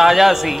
ਰਾਜਾ ਸੀ,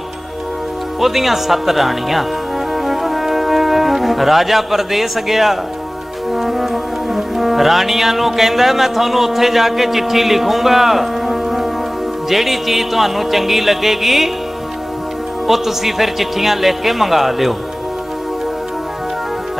ਉਹਦੀਆਂ ਸੱਤ ਰਾਣੀਆਂ। ਰਾਜਾ ਪਰਦੇਸ ਗਿਆ। ਰਾਣੀਆਂ ਨੂੰ ਕਹਿੰਦਾ, ਮੈਂ ਤੁਹਾਨੂੰ ਉੱਥੇ ਜਾ ਕੇ ਚਿੱਠੀ ਲਿਖੂੰਗਾ। ਜਿਹੜੀ ਚੀਜ਼ ਤੁਹਾਨੂੰ ਚੰਗੀ ਲੱਗੇਗੀ, ਉਹ ਤੁਸੀਂ ਫਿਰ ਚਿੱਠੀਆਂ ਲਿਖ ਕੇ ਮੰਗਾ ਲਿਓ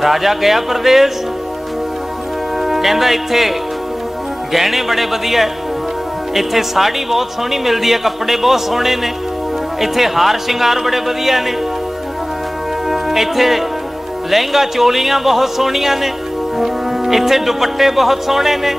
ਰਾਜਾ ਗਿਆ ਪਰਦੇਸ। ਕਹਿੰਦਾ, ਇੱਥੇ ਗਹਿਣੇ ਬੜੇ ਵਧੀਆ ਇੱਥੇ ਸਾੜੀ ਬਹੁਤ ਸੋਹਣੀ ਮਿਲਦੀ ਹੈ, ਕੱਪੜੇ ਬਹੁਤ ਸੋਹਣੇ ਨੇ। ਇੱਥੇ ਹਾਰ ਸ਼ਿੰਗਾਰ ਬੜੇ ਵਧੀਆ ਨੇ। ਇੱਥੇ ਲਹਿੰਗਾ ਚੋਲੀਆਂ ਬਹੁਤ ਸੋਹਣੀਆਂ ਨੇ। ਇੱਥੇ ਦੁਪੱਟੇ ਬਹੁਤ ਸੋਹਣੇ ਨੇ।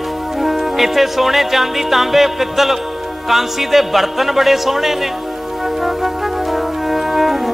ਇੱਥੇ ਸੋਨੇ ਚਾਂਦੀ, ਤਾਂਬੇ, ਪਿੱਤਲ, ਕਾਂਸੀ ਦੇ ਬਰਤਨ ਬੜੇ ਸੋਹਣੇ ਨੇ।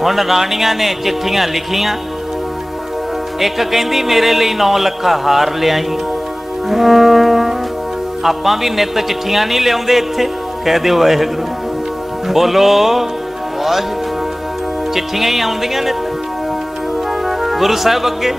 ਹੁਣ ਰਾਣੀਆਂ ਨੇ ਚਿੱਠੀਆਂ ਲਿਖੀਆਂ। ਇੱਕ ਕਹਿੰਦੀ, ਮੇਰੇ ਲਈ 9 ਲੱਖਾ ਹਾਰ ਲਿਆਈ। ਆਪਾਂ ਵੀ ਨਿੱਤ ਚਿੱਠੀਆਂ ਨਹੀਂ ਲਿਆਉਂਦੇ ਇੱਥੇ। ਕਹਿ ਦਿਓ ਵਾਹਿਗੁਰੂ। ਬੋਲੋ। ਵਾਹਿਗੁਰੂ ਚਿੱਠੀਆਂ ਹੀ ਆਉਂਦੀਆਂ ਨੇ। ਗੁਰੂ ਸਾਹਿਬ ਅੱਗੇ।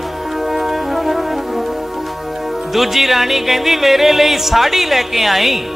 ਦੂਜੀ ਰਾਣੀ ਕਹਿੰਦੀ, ਮੇਰੇ ਲਈ ਸਾੜੀ ਲੈ ਕੇ ਆਈ।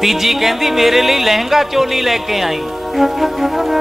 ਤੀਜੀ ਕਹਿੰਦੀ, ਮੇਰੇ ਲਈ ਲਹਿੰਗਾ ਚੋਲੀ ਲੈ ਕੇ ਆਈ।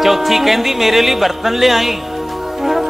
ਚੌਥੀ ਕਹਿੰਦੀ, ਮੇਰੇ ਲਈ ਬਰਤਨ ਲਿਆਈ।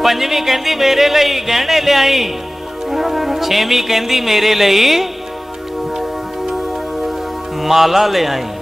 ਪੰਜਵੀਂ ਕਹਿੰਦੀ, ਮੇਰੇ ਲਈ ਗਹਿਣੇ ਲਿਆਈ। ਛੇਵੀਂ ਕਹਿੰਦੀ, ਮੇਰੇ ਲਈ ਮਾਲਾ ਲਿਆਈ।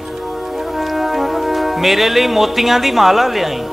ਮੇਰੇ ਲਈ ਮੋਤੀਆਂ ਦੀ ਮਾਲਾ ਲਿਆਈ।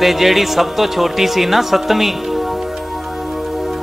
ਤੇ ਜਿਹੜੀ ਸਭ ਤੋਂ ਛੋਟੀ ਸੀ ਨਾ ਸੱਤਵੀਂ,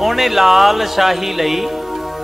ਉਹਨੇ ਲਾਲ ਸ਼ਾਹੀ ਲਈ।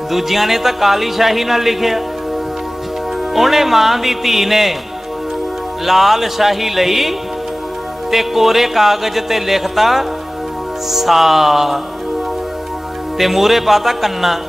ਦੂਜਿਆਂ ਨੇ ਤਾਂ ਕਾਲੀ ਸ਼ਾਹੀ ਨਾਲ ਲਿਖਿਆ। ਉਹਨੇ ਮਾਂ ਦੀ ਧੀ ਨੇ ਲਾਲ ਸ਼ਾਹੀ ਲਈ ਤੇ ਕੋਰੇ ਕਾਗਜ਼ ਤੇ ਲਿਖਤਾ, ਸਾ। ਤੇ ਮੂਰੇ ਪਾਤਾ ਕੰਨਾ।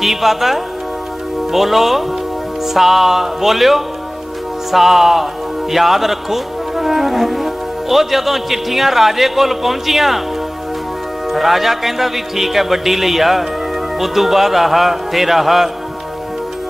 ਕੀ ਪਾਤਾ? ਬੋਲੋ, ਸਾ। ਬੋਲਿਓ। ਸਾ ਯਾਦ ਰੱਖੋ। ਉਹ ਜਦੋਂ ਚਿੱਠੀਆਂ ਰਾਜੇ ਕੋਲ ਪਹੁੰਚੀਆਂ, ਰਾਜਾ ਕਹਿੰਦਾ ਵੀ ਠੀਕ ਹੈ, ਵੱਡੀ ਲਈ ਆ। ਉਦੋਂ ਬਾਅਦ ਆਹ, ਫਿਰ ਆਹ।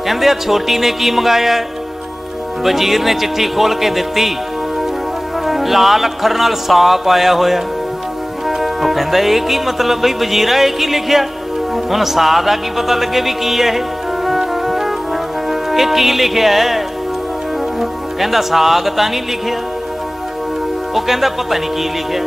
ਕਹਿੰਦੇ ਆ, ਛੋਟੀ ਨੇ ਕੀ ਮੰਗਾਇਆ? ਵਜ਼ੀਰ ਨੇ ਚਿੱਠੀ ਖੋਲ ਕੇ ਦਿੱਤੀ। ਲਾਲ ਅੱਖਰ ਨਾਲ ਸਾ ਪਾਇਆ ਹੋਇਆ। ਉਹ ਕਹਿੰਦਾ, ਇਹ ਕੀ ਮਤਲਬ ਬਈ, ਵਜ਼ੀਰਾ ਇਹ ਕੀ ਲਿਖਿਆ? ਹੁਣ ਸਾ ਦਾ ਕੀ ਪਤਾ ਲੱਗੇ ਵੀ ਕੀ ਹੈ ਇਹ? ਇਹ ਕੀ ਲਿਖਿਆ ਹੈ? ਕਹਿੰਦਾ ਸਾਗ ਤਾਂ ਨਹੀਂ ਲਿਖਿਆ। ਉਹ ਕਹਿੰਦਾ ਪਤਾ ਨਹੀਂ ਕੀ ਲਿਖਿਆ।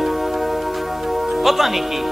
ਪਤਾ ਨਹੀਂ ਕੀ।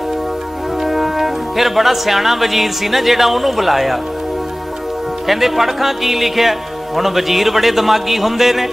ਫਿਰ ਬੜਾ ਸਿਆਣਾ ਵਜ਼ੀਰ ਸੀ ਨਾ ਜਿਹੜਾ ਉਹਨੂੰ ਬੁਲਾਇਆ। ਕਹਿੰਦੇ ਪੜਖਾਂ ਕੀ ਲਿਖਿਆ? ਹੁਣ ਵਜ਼ੀਰ ਬੜੇ ਦਿਮਾਗੀ ਹੁੰਦੇ ਨੇ।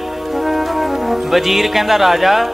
ਵਜ਼ੀਰ ਕਹਿੰਦਾ, ਰਾਜਾ,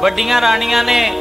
ਵੱਡੀਆਂ ਰਾਣੀਆਂ ਨੇ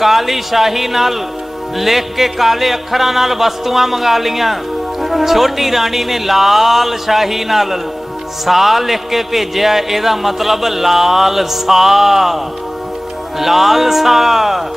ਕਾਲੀ ਸ਼ਾਹੀ ਨਾਲ ਲਿਖ ਕੇ ਕਾਲੇ ਅੱਖਰਾਂ ਨਾਲ ਵਸਤੂਆਂ ਮੰਗਾ ਲੀਆਂ ਛੋਟੀ ਰਾਣੀ ਨੇ ਲਾਲ ਸ਼ਾਹੀ ਨਾਲ ਸਾ ਲਿਖ ਕੇ ਭੇਜਿਆ, ਇਹਦਾ ਮਤਲਬ ਲਾਲ ਸਾ ਲਾਲ ਸਾ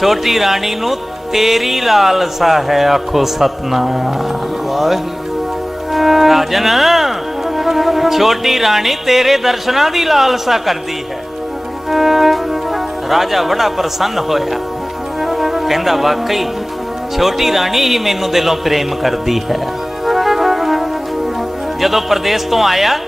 ਛੋਟੀ ਰਾਣੀ ਨੂੰ ਤੇਰੀ ਲਾਲਸਾ ਹੈ, ਆਖੋ ਸਤਨਾਮ। ਵਾਹਿਗੁਰੂ ਰਾਜਨ, ਛੋਟੀ ਰਾਣੀ ਤੇਰੇ ਦਰਸ਼ਨਾਂ ਦੀ ਲਾਲਸਾ ਕਰਦੀ ਹੈ। ਰਾਜਾ ਬੜਾ ਪ੍ਰਸੰਨ ਹੋਇਆ। ਕਹਿੰਦਾ, ਵਾਕਈ, ਛੋਟੀ ਰਾਣੀ ਹੀ ਮੈਨੂੰ ਦਿਲੋਂ ਪ੍ਰੇਮ ਕਰਦੀ ਹੈ। ਜਦੋਂ ਪ੍ਰਦੇਸ਼ ਤੋਂ ਆਇਆ,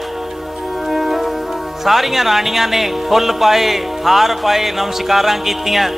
ਸਾਰੀਆਂ ਰਾਣੀਆਂ ਨੇ ਫੁੱਲ ਪਾਏ, ਹਾਰ ਪਾਏ, ਨਮਸਕਾਰਾਂ ਕੀਤੀਆਂ।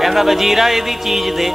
ਕਹਿੰਦਾ, ਵਜ਼ੀਰਾ ਇਹਦੀ ਚੀਜ਼ ਦੇ।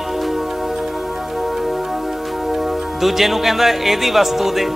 ਦੂਜੇ ਨੂੰ ਕਹਿੰਦਾ, ਇਹਦੀ ਵਸਤੂ ਦੇ।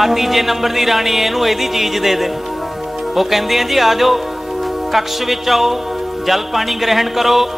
ਆ ਤੀਜੇ ਨੰਬਰ ਦੀ ਰਾਣੀ ਇਹਨੂੰ ਇਹਦੀ ਚੀਜ਼ ਦੇ ਦੇ। ਉਹ ਕਹਿੰਦੇ ਆ, ਜੀ, ਆ ਜਾਓ, ਕਕਸ਼ ਵਿੱਚ ਆਓ, ਜਲ ਪਾਣੀ ਗ੍ਰਹਿਣ ਕਰੋ।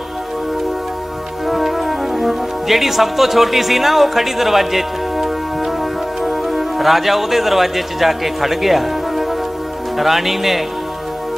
ਜਿਹੜੀ ਸਭ ਤੋਂ ਛੋਟੀ ਸੀ ਨਾ, ਉਹ ਖੜੀ ਦਰਵਾਜ਼ੇ 'ਚ। ਰਾਜਾ ਉਹਦੇ ਦਰਵਾਜ਼ੇ 'ਚ ਜਾ ਕੇ ਖੜ ਗਿਆ। ਰਾਣੀ ਨੇ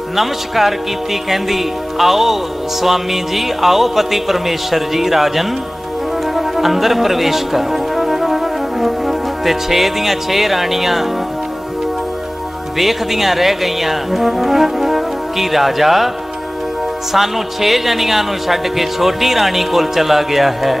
ਨਮਸਕਾਰ ਕੀਤੀ, ਕਹਿੰਦੀ, ਆਓ ਸੁਆਮੀ ਜੀ, ਆਓ ਪਤੀ ਪਰਮੇਸ਼ਰ ਜੀ, ਰਾਜਨ, ਅੰਦਰ ਪ੍ਰਵੇਸ਼ ਕਰੋ। ਤੇ 6 ਦੀਆਂ 6 ਰਾਣੀਆਂ ਵੇਖਦੀਆਂ ਰਹਿ ਗਈਆਂ ਕਿ ਰਾਜਾ ਸਾਨੂੰ 6 ਜਣੀਆਂ ਨੂੰ ਛੱਡ ਕੇ ਛੋਟੀ ਰਾਣੀ ਕੋਲ ਚਲਾ ਗਿਆ ਹੈ।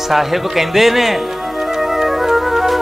ਸਾਹਿਬ ਕਹਿੰਦੇ ਨੇ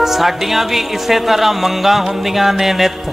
ਸਾਡੀਆਂ ਵੀ ਇਸੇ ਤਰ੍ਹਾਂ ਮੰਗਾਂ ਹੁੰਦੀਆਂ ਨੇ ਨਿਤ।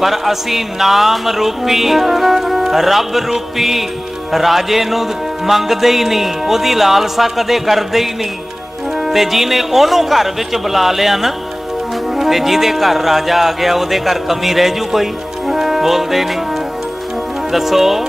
ਪਰ ਅਸੀਂ ਨਾਮ ਰੂਪੀ, ਰੱਬ ਰੂਪੀ ਰਾਜੇ ਨੂੰ ਮੰਗਦੇ ਹੀ ਨਹੀਂ, ਉਹਦੀ ਲਾਲਸਾ ਕਦੇ ਕਰਦੇ ਹੀ ਨਹੀਂ। ਤੇ ਜਿਹਨੇ ਉਹਨੂੰ ਘਰ ਵਿੱਚ ਬੁਲਾ ਲਿਆ ਨਾ, ਤੇ ਜਿਹਦੇ ਘਰ ਰਾਜਾ ਆ ਗਿਆ, ਉਹਦੇ ਘਰ ਕਮੀ ਰਹਿ ਜੂ ਕੋਈ, ਬੋਲਦੇ ਨਹੀਂ। ਦੱਸੋ,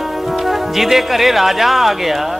ਜਿਹਦੇ ਘਰੇ ਰਾਜਾ ਆ ਗਿਆ,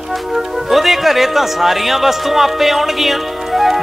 ਉਹਦੇ ਘਰੇ ਤਾਂ ਸਾਰੀਆਂ ਵਸਤੂਆਂ ਆਪੇ ਆਉਣਗੀਆਂ।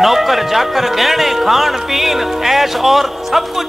ਨੌਕਰ ਚਾਕਰ ਗਹਿਣੇ, ਖਾਣ, ਪੀਣ, ਐਸ਼, ਔਰ ਸਭ ਕੁਝ।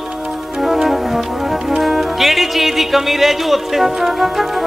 ਕਿਹੜੀ ਚੀਜ਼ ਦੀ ਕਮੀ ਰਹਿ ਜੂ ਉੱਥੇ?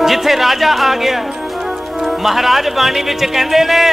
ਜਿੱਥੇ ਰਾਜਾ ਆ ਗਿਆ। ਮਹਾਰਾਜ ਬਾਣੀ ਵਿੱਚ ਕਹਿੰਦੇ ਨੇ,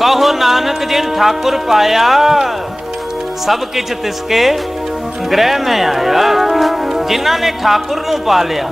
ਕਹੋ ਨਾਨਕ ਜਿਨ ਠਾਕੁਰ ਪਾਇਆ, ਸਭ ਕਿਛ ਤਿਸਕੇ ਗ੍ਰਹਿ ਮੈਂ ਆਇਆ। ਜਿਨ੍ਹਾਂ ਨੇ ਠਾਕੁਰ ਨੂੰ ਪਾ ਲਿਆ,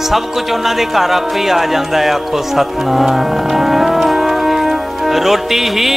ਸਭ ਕੁਝ ਉਹਨਾਂ ਦੇ ਘਰ ਆਪੇ ਆ ਜਾਂਦਾ ਹੈ, ਆਖੋ ਸਤਨਾਮ। ਰੋਟੀ ਹੀ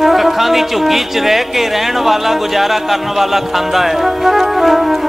ਕੱਖਾਂ ਦੀ ਝੁੱਗੀ 'ਚ ਰਹਿ ਕੇ ਰਹਿਣ ਵਾਲਾ, ਗੁਜ਼ਾਰਾ ਕਰਨ ਵਾਲਾ ਖਾਂਦਾ ਹੈ।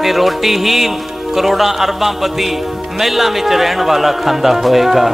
ਤੇ ਰੋਟੀ ਹੀ ਕਰੋੜਾਂ ਅਰਬਾਂ ਪਤੀ ਮਹਿਲਾਂ ਵਿੱਚ ਰਹਿਣ ਵਾਲਾ ਖਾਂਦਾ ਹੋਏਗਾ।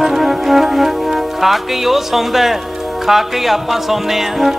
ਖਾ ਕੇ ਉਹ ਸੌਂਦਾ ਹੈ, ਖਾ ਕੇ ਆਪਾਂ ਸੌਂਦੇ ਆ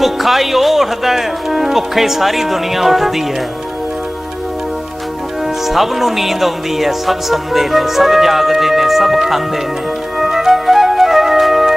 ਭੁੱਖਾ ਹੀ ਉਹ ਉੱਠਦਾ ਹੈ, ਭੁੱਖੇ ਸਾਰੀ ਦੁਨੀਆ ਉੱਠਦੀ ਹੈ। ਸਭ ਨੂੰ ਨੀਂਦ ਆਉਂਦੀ ਹੈ, ਸਭ ਸੌਂਦੇ ਨੇ, ਸਭ ਜਾਗਦੇ ਨੇ, ਸਭ ਖਾਂਦੇ ਨੇ।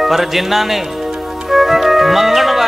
ਪਰ ਜਿਨ੍ਹਾਂ ਨੇ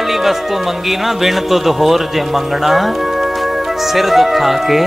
ਮੰਗਣ ਵਸਤੂ ਮੰਗੀ ਨਾ, ਬਿਨ ਤੁਧ ਹੋਰ ਜੇ ਮੰਗਣਾ, ਸਿਰ ਦੁੱਖਾਂ ਕੇ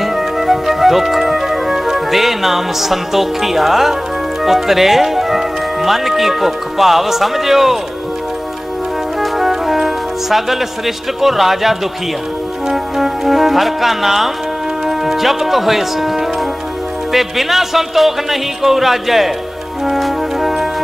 ਦੁੱਖ। ਦੇ ਨਾਮ ਸੰਤੋਖੀਆ, ਉਤਰੇ ਮਨ ਕੀ ਭੁੱਖ ਭਾਵ ਸਮਝਿਓ। ਸਗਲ ਸ੍ਰਿਸ਼ਟ ਕੋ ਰਾਜਾ ਦੁਖੀਆ, ਹਰ ਕਾ ਨਾਮ ਜਪਤ ਹੋਏ ਸੁਖੀਆ। ਤੇ ਬਿਨਾ ਸੰਤੋਖ ਨਹੀਂ ਕੋ ਰਾਜੈ,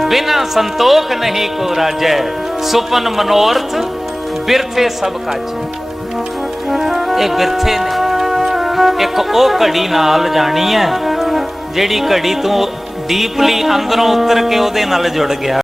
ਬਿਨਾ ਸੰਤੋਖ ਨਹੀਂ ਕੋ ਰਾਜੈ। ਸੁਪਨ ਮਨੋਰਥ ਬਿਰਥੇ ਸਭ ਕਾਜੈ। ਇਹ ਬਿਰਥੇ ਨੇ। ਇੱਕ ਉਹ ਘੜੀ ਨਾਲ ਜਾਣੀ ਹੈ, ਜਿਹੜੀ ਘੜੀ ਤੂੰ ਡੀਪਲੀ ਅੰਦਰੋਂ ਉਤਰ ਕੇ ਉਹਦੇ ਨਾਲ ਜੁੜ ਗਿਆ।